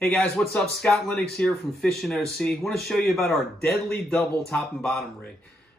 Hey guys, what's up? Scott Lenox here from Fish in OC. I want to show you about our Deadly Double top and bottom rig.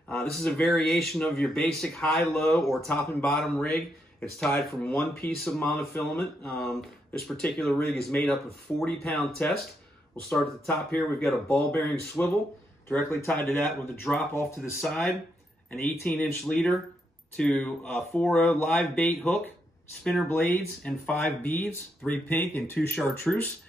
Uh, this is a variation of your basic high-low or top and bottom rig. It's tied from one piece of monofilament. Um, this particular rig is made up of 40-pound test. We'll start at the top here. We've got a ball bearing swivel directly tied to that with a drop off to the side, an 18-inch leader to a 4 live bait hook, spinner blades, and five beads, three pink and two chartreuse.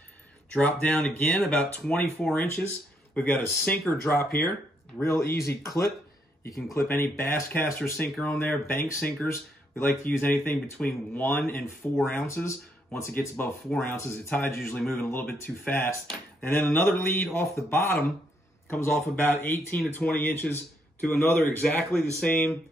Drop down again about 24 inches. We've got a sinker drop here, real easy clip. You can clip any Basscaster sinker on there, bank sinkers. We like to use anything between one and four ounces. Once it gets above four ounces, the tide's usually moving a little bit too fast. And then another lead off the bottom comes off about 18 to 20 inches to another exactly the same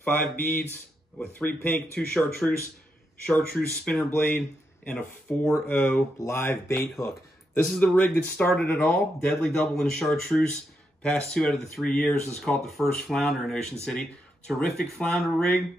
five beads with three pink, two chartreuse, chartreuse spinner blade, and a 4-0 live bait hook. This is the rig that started it all. Deadly double and chartreuse. Past two out of the three years is called the first flounder in Ocean City. Terrific flounder rig.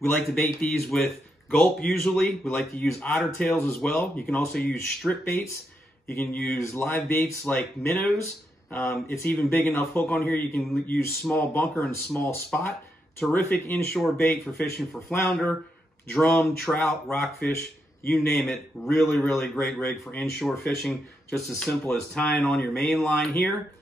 We like to bait these with gulp usually. We like to use otter tails as well. You can also use strip baits. You can use live baits like minnows. Um, it's even big enough hook on here. You can use small bunker and small spot. Terrific inshore bait for fishing for flounder, drum, trout, rockfish, you name it. Really, really great rig for inshore fishing. Just as simple as tying on your main line here,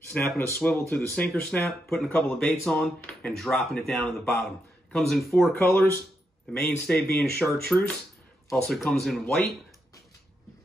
snapping a swivel to the sinker snap, putting a couple of baits on, and dropping it down to the bottom. Comes in four colors, the mainstay being chartreuse. Also comes in white,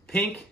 pink,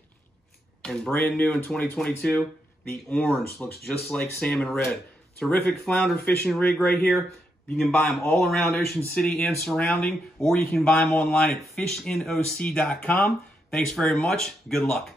and brand new in 2022, the orange. Looks just like salmon red. Terrific flounder fishing rig right here. You can buy them all around Ocean City and surrounding, or you can buy them online at fishinoc.com. Thanks very much. Good luck.